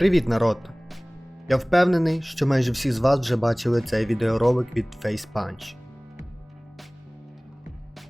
Привіт, народ! Я впевнений, що майже всі з вас вже бачили цей відеоролик від FacePunch.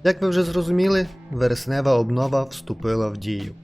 Як ви вже зрозуміли, вереснева обнова вступила в дію.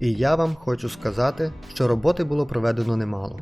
І я вам хочу сказати, що роботи було проведено немало.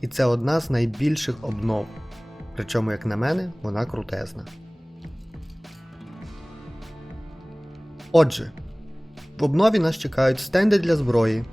І це одна з найбільших обнов. Причому, як на мене, вона крутезна. Отже, в обнові нас чекають стенди для зброї,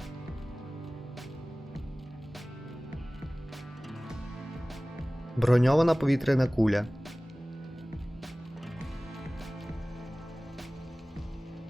броньована повітряна куля,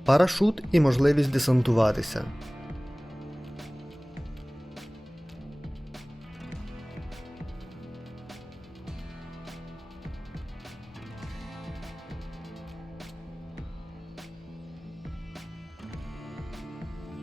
парашут і можливість десантуватися.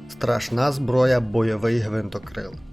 Страшна зброя бойовий гвинтокрил.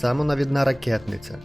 Самонавідна ракетниця.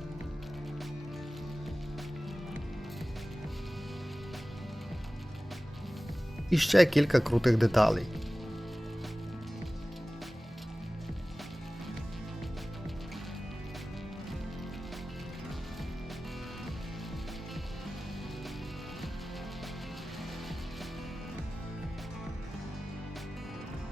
І ще кілька крутих деталей.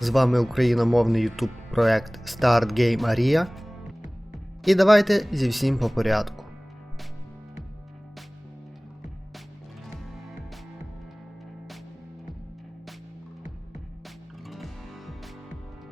З вами україномовний YouTube проект Start Game Aria. І давайте зі всім по порядку.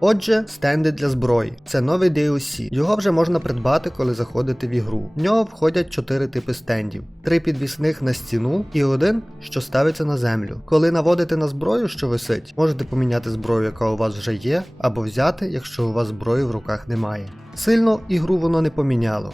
Отже, стенди для зброї. Це новий DLC. Його вже можна придбати, коли заходите в ігру. В нього входять 4 типи стендів: три підвісних на стіну і один, що ставиться на землю. Коли наводите на зброю, що висить, можете поміняти зброю, яка у вас вже є, або взяти, якщо у вас зброї в руках немає. Сильно ігру воно не поміняло.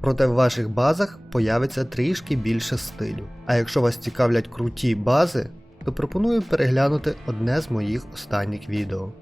Проте в ваших базах появиться трішки більше стилю. А якщо вас цікавлять круті бази, то пропоную переглянути одне з моїх останніх відео.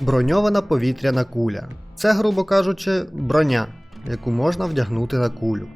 Броньована повітряна куля. Це, грубо кажучи, броня, яку можна вдягнути на кулю.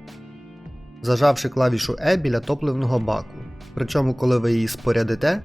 Зажавши клавішу E біля топливного баку. Причому, коли ви її спорядите,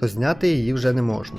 то зняти її вже не можна.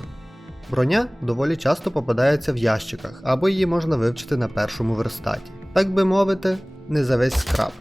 Броня доволі часто попадається в ящиках, або її можна вивчити на першому верстаті. Так би мовити, не за весь скраб.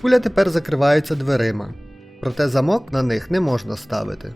Куля тепер закривається дверима, проте замок на них не можна ставити.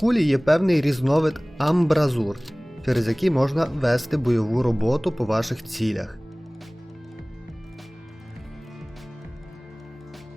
Кулі є певний різновид амбразур, через який можна вести бойову роботу по ваших цілях.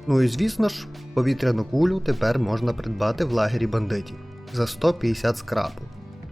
Ну і звісно ж, повітряну кулю тепер можна придбати в лагері бандитів за 150 скрапу,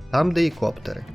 там де і коптери.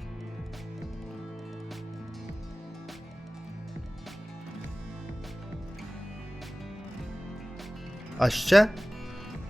А ще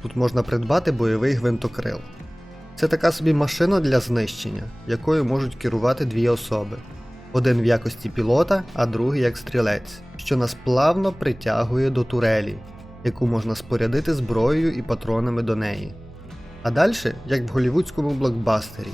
тут можна придбати бойовий гвинтокрил. Це така собі машина для знищення, якою можуть керувати дві особи. Один в якості пілота, а другий як стрілець, що нас плавно притягує до турелі, яку можна спорядити зброєю і патронами до неї. А далі, як в голівудському блокбастері,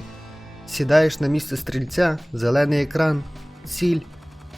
сідаєш на місце стрільця, зелений екран, ціль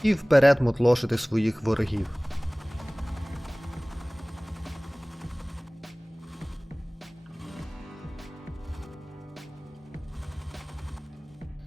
і вперед мотлошити своїх ворогів.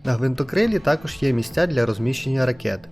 На гвинтокрилі також є місця для розміщення ракет.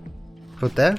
Проте,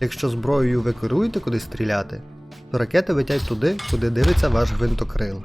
якщо зброєю ви керуєте куди стріляти, то ракети летять туди, куди дивиться ваш гвинтокрил.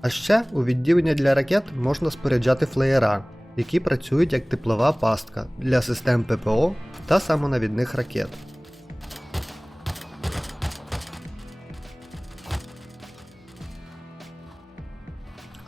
А ще у відділення для ракет можна споряджати флеєра, які працюють як теплова пастка для систем ППО та самонавідних ракет.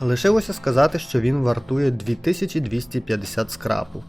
Лишилося сказати, що він вартує 2250 скрапу.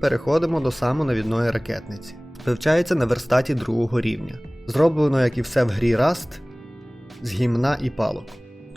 Переходимо до самонавідної ракетниці. Вивчається на верстаті другого рівня. Зроблено, як і все в грі Rust, з гімна і палок.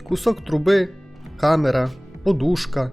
Кусок труби, камера, подушка,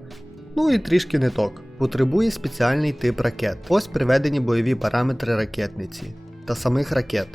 ну і трішки ниток. Потребує спеціальний тип ракет. Ось приведені бойові параметри ракетниці та самих ракет.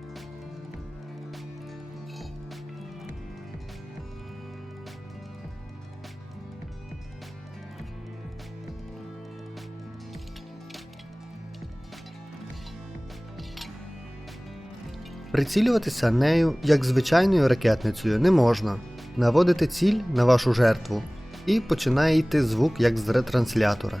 Прицілюватися нею, як звичайною ракетницею, не можна. Наводити ціль на вашу жертву, і починає йти звук як з ретранслятора.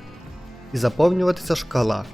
І заповнюватися шкала.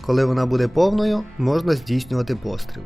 Коли вона буде повною, можна здійснювати постріл.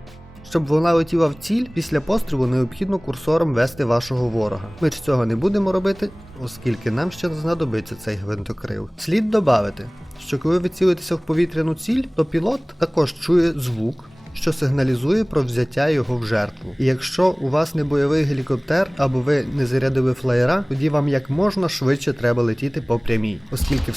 Щоб вона летіла в ціль, після пострілу необхідно курсором вести вашого ворога. Ми ж цього не будемо робити, оскільки нам ще знадобиться цей гвинтокрил. Слід додати, що коли ви цілитеся в повітряну ціль, то пілот також чує звук, що сигналізує про взяття його в жертву. І якщо у вас не бойовий гелікоптер або ви не зарядили флеєра, тоді вам як можна швидше треба летіти по прямій, оскільки в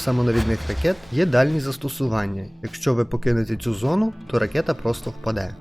самонавідних ракет є дальні застосування. Якщо ви покинете цю зону, то ракета просто впаде.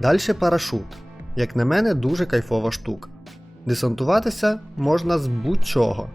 Далі парашут. Як на мене, дуже кайфова штука. Десантуватися можна з будь-чого.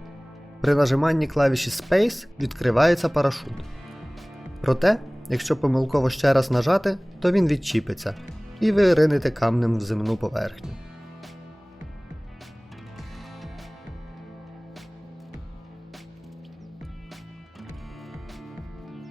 При нажиманні клавіші Space відкривається парашут. Проте, якщо помилково ще раз нажати, то він відчіпиться, і ви ринете камнем в земну поверхню.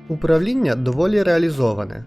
Управління доволі реалізоване.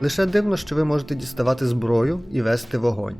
Лише дивно, що ви можете діставати зброю і вести вогонь.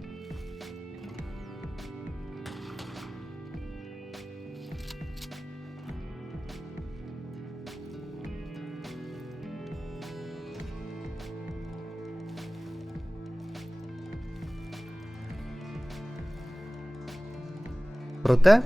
Проте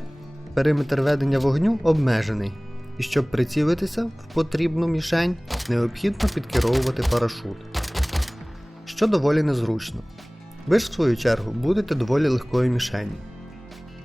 периметр ведення вогню обмежений, і щоб прицілитися в потрібну мішень, необхідно підкеровувати парашут що доволі незручно. Ви ж в свою чергу будете доволі легкою мішенью.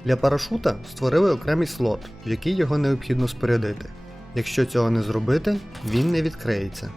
Для парашута створили окремий слот, в який його необхідно спорядити. Якщо цього не зробити, він не відкриється.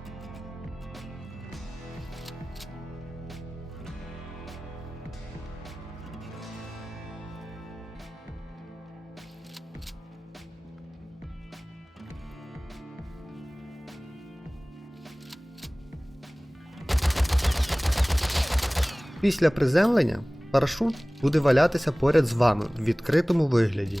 Після приземлення парашут буде валятися поряд з вами в відкритому вигляді.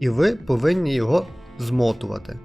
І ви повинні його змотувати.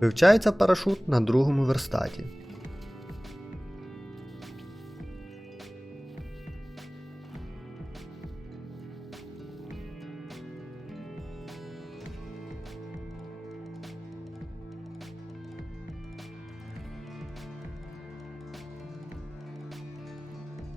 Вивчається парашут на другому верстаті.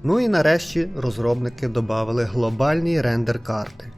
Ну і нарешті розробники додали глобальний рендер карти.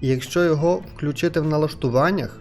І якщо його включити в налаштуваннях,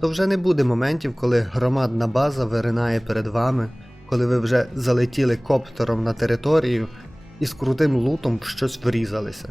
то вже не буде моментів, коли громадна база виринає перед вами, коли ви вже залетіли коптером на територію і з крутим лутом в щось врізалися.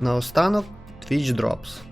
Наостанок Twitch Drops.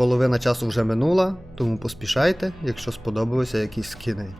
Половина часу вже минула, тому поспішайте, якщо сподобалися якісь скини.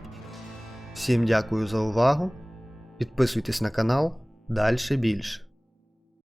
Всім дякую за увагу. Підписуйтесь на канал, далі більше.